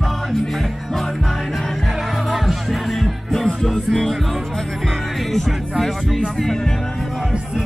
von dir und meiner Leberwurst. Zum Schluss nur noch ich hab dich nicht die Leberwurst zu.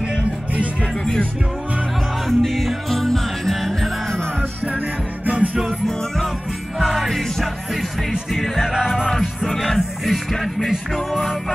Ich kenn mich nur von dir und meiner Leberwurst. Zum Schluss nur noch ich hab dich nicht die Leberwurst zu nehmen. Ich kenn mich nur von